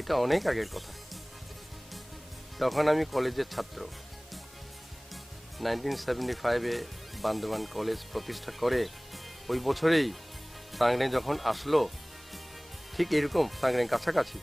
এটা অনেক আগের কথা। তখন আমি কলেজের ছাত্র। নাইনটিন সেভেন্টি ফাইভে বান্দোয়ান কলেজ প্রতিষ্ঠা করে ওই বছরেই সাংরে যখন আসলো, ঠিক এরকম সাংরে কাছাকাছি।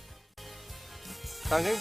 সাংরে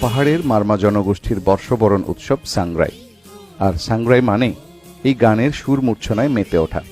পাহাড়ের মারমা জনগোষ্ঠীর বর্ষবরণ উৎসব সাংগ্রাই আর সাংগ্রাই মানে এই গানের সুর মূর্ছনায় মেতে ওঠা।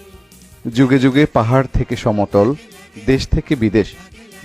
যুগে যুগে পাহাড় থেকে সমতল, দেশ থেকে বিদেশ,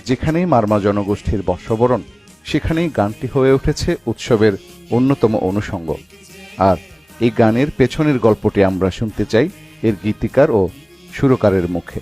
যেখানেই মারমা জনগোষ্ঠীর বর্ষবরণ, সেখানেই গানটি হয়ে উঠেছে উৎসবের অন্যতম অনুষঙ্গ। আর এই গানের পেছনের গল্পটি আমরা শুনতে চাই এর গীতিকার ও সুরকারের মুখে।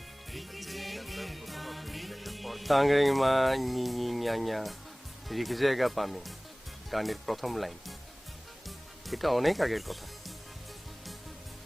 গানের প্রথম লাইন। এটা অনেক আগের কথা।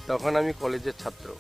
তখন আমি কলেজের ছাত্র।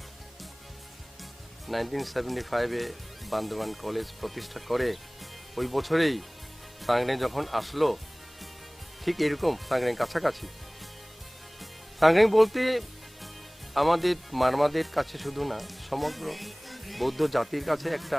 নাইনটিন সেভেন্টি ফাইভে বান্দোয়ান কলেজ প্রতিষ্ঠা করে ওই বছরেই সাংরে যখন আসলো, ঠিক এরকম সাংরে কাছাকাছি। সাংরে বলতে আমাদের মারমাদের কাছে শুধু না, সমগ্র বৌদ্ধ জাতির কাছে একটা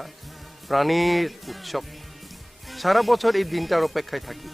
প্রাণীর উৎসব। সারা বছর এই দিনটার অপেক্ষায় থাকি।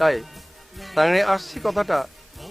তাই তাই আসছি কথাটা,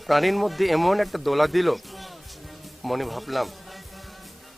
প্রাণীর মধ্যে এমন একটা দোলা দিল, মনে ভাবলাম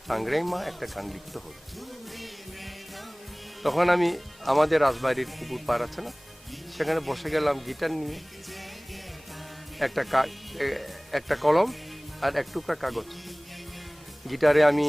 সাংগ্রাই মা একটা গান লিখতে হবে। তখন আমি আমাদের রাজবাড়ির পুকুর পার আছে না, সেখানে বসে গেলাম গিটার নিয়ে, একটা একটা কলম আর এক টুকরা কাগজ। গিটারে আমি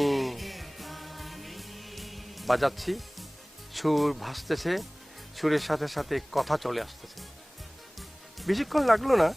বাজাচ্ছি। সুর ভাসতেছে, সুরের সাথে সাথে কথা চলে আসতেছে। বেশিক্ষণ লাগল না,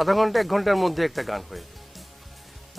আধা ঘণ্টা, এক ঘণ্টার মধ্যে একটা গান হয়ে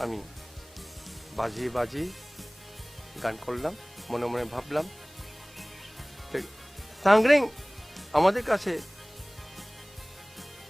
আমি বাজিয়ে বাজিয়ে গান করলাম, মনে মনে ভাবলাম সাংগ্রিং আমাদের কাছে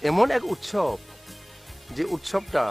এমন এক উৎসব, যে উৎসবটা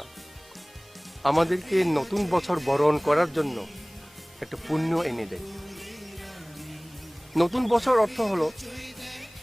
আমাদেরকে নতুন বছর বরণ করার জন্য একটা পুণ্য এনে দেয়। নতুন বছর অর্থ হলো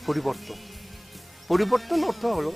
পরিবর্তন। পরিবর্তন অর্থ হলো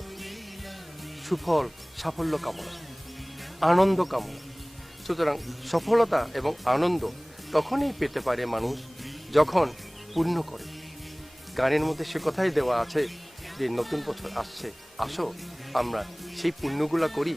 সুফল, সাফল্য কামনা, আনন্দ কামনা। সুতরাং সফলতা এবং আনন্দ তখনই পেতে পারে মানুষ যখন পুণ্য করে। গানের মধ্যে সে কথাই দেওয়া আছে যে, নতুন বছর আসছে, আসো, আমরা সেই পুণ্যগুলা করি।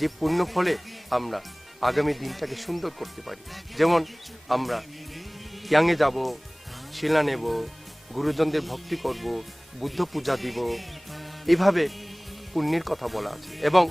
যে পুণ্য ফলে আমরা আগামী দিনটাকে সুন্দর করতে পারি। যেমন আমরা ইয়াংয়ে যাব, শিলা নেব, গুরুজনদের ভক্তি করব, বুদ্ধ পূজা দিব। এভাবে পুণ্যের কথা বলা আছে এবং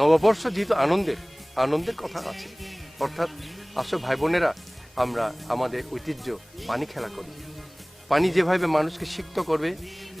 নববর্ষ যেহেতু আনন্দের আনন্দের কথা আছে, অর্থাৎ আসো ভাই বোনেরা, আমরা আমাদের ঐতিহ্য পানি খেলা করি। পানি যেভাবে মানুষকে সিক্ত করবে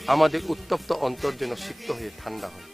আমাদের উত্তপ্ত অন্তর যেন সিক্ত হয়ে ঠান্ডা হয়।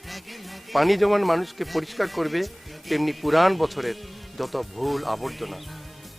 পানি যেমন মানুষকে পরিষ্কার করবে, তেমনি পুরাণ বছরের যত ভুল আবর্জনা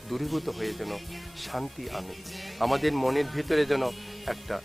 দূরীভূত হয়ে যেন শান্তি আনে। আমাদের মনের ভিতরে যেন একটা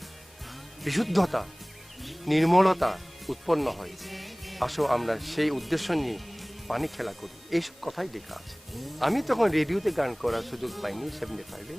বিশুদ্ধতা, নির্মলতা উৎপন্ন হয়। আসো আমরা সেই উদ্দেশ্য নিয়ে পানি খেলা করি। এইসব কথাই লেখা আছে। আমি তখন রেডিওতে গান করার সুযোগ পাইনি, সেভেন্টি ফাইভে।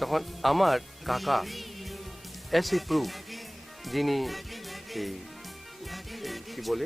তখন আমার কাকা এস এ প্রুফ যিনি এই কি বলে,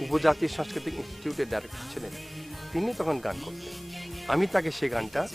উপজাতি সাংস্কৃতিক ইনস্টিটিউটের ডাইরেক্টর ছিলেন, তিনি তখন গান করতেন। আমি তাকে সে গানটা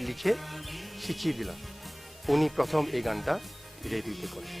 লিখে শিখিয়ে দিলাম। উনি প্রথম এই গানটা রেডিওতে করেন।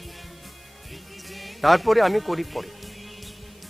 তারপরে আমি করি পরে।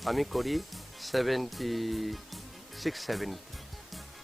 আমি করি সেভেন্টি সিক্স সেভেন্টি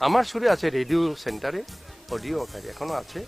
আমার সুরে আছে রেডিও সেন্টারে অডিও আকারে। এখনও আছে।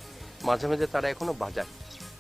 মাঝে মাঝে তারা এখনও বাজায়।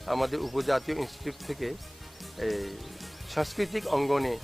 আমাদের উপজাতীয় ইনস্টিটিউট থেকে এই সাংস্কৃতিক অঙ্গনে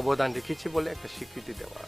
অবদান রেখেছে বলে একটা স্বীকৃতি দেওয়া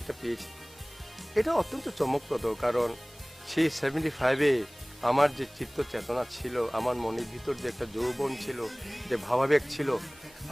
এটা পেয়েছি। এটা অত্যন্ত চমকপ্রদ, কারণ সেই সেভেন্টি ফাইভে আমার যে চিত্ত চেতনা ছিল, আমার মনের ভিতর যে একটা যৌবন ছিল, যে ভাবাবেগ ছিল,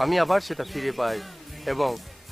আমি আবার সেটা ফিরে পাই এবং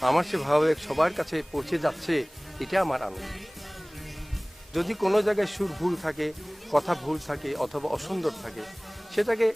আমার সে ভাবাবেগ সবার কাছে পৌঁছে যাচ্ছে, এটা আমার আনন্দ। যদি কোনো জায়গায় সুর ভুল থাকে, কথা ভুল থাকে অথবা অসুন্দর থাকে, সেটাকে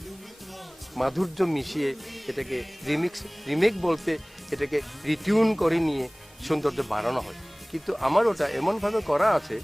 মাধুর্য মিশিয়ে এটাকে রিমিক্স রিমেক বলতে এটাকে রিটিউন করে নিয়ে সৌন্দর্য বাড়ানো হয়। কিন্তু আমার ওটা এমনভাবে করা আছে,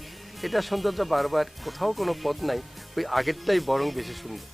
এটা সৌন্দর্য বারবার কোথাও কোনো পথ নাই, ওই আগেরটাই বরং বেশি সুন্দর।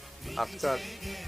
আজকাল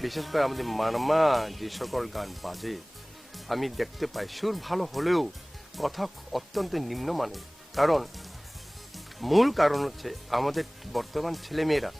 বিশেষ করে আমাদের মারমা যে সকল গান বাজে, আমি দেখতে পাই সুর ভালো হলেও কথা অত্যন্ত নিম্নমানের কারণ মূল কারণ হচ্ছে আমাদের বর্তমান ছেলেমেয়েরা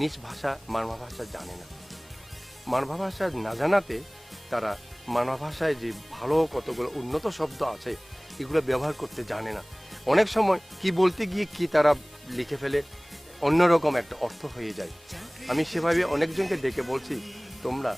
নিজ ভাষা মানবা ভাষা জানে না। মানবা ভাষা না জানাতে তারা মানবা ভাষায় যে ভালো কতগুলো উন্নত শব্দ আছে, এগুলো ব্যবহার করতে জানে না। অনেক সময় কি বলতে গিয়ে কি তারা লিখে ফেলে, অন্যরকম একটা অর্থ হয়ে যায়। আমি সেভাবে অনেকজনকে ডেকে বলছি, তোমরা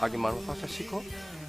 আগে মানব ভাষা শিখো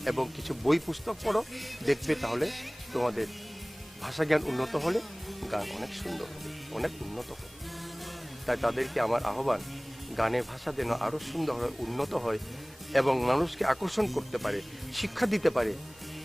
এবং কিছু বই পুস্তক পড়ো, দেখবে তাহলে তোমাদের ভাষা জ্ঞান উন্নত হলে, গান অনেক সুন্দর হবে, অনেক উন্নত হবে। তাই তাদেরকে আমার আহ্বান গানের ভাষা যেন আরও সুন্দর হয়, উন্নত হয় এবং মানুষকে আকর্ষণ করতে পারে, শিক্ষা দিতে পারে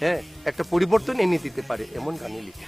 হ্যাঁ একটা পরিবর্তন এনে দিতে পারে এমন গানই লিখে।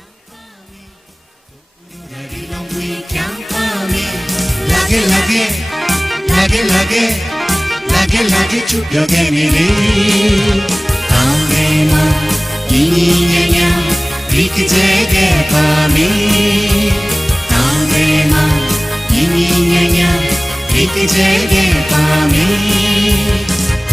జయగేపామి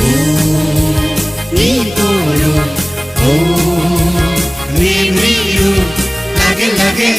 ఓ నీ తోడు ఓ నీ నీరు లగే లగే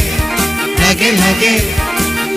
లగే లగే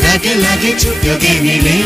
లగే లగే చుట్టగే నిలే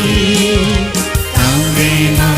తావేమా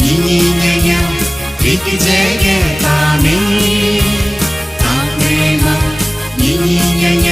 నీనేయ ప్రీతి జయగేపామి తావేమా నీనేయ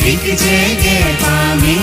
ప్రీతి జయగేపామి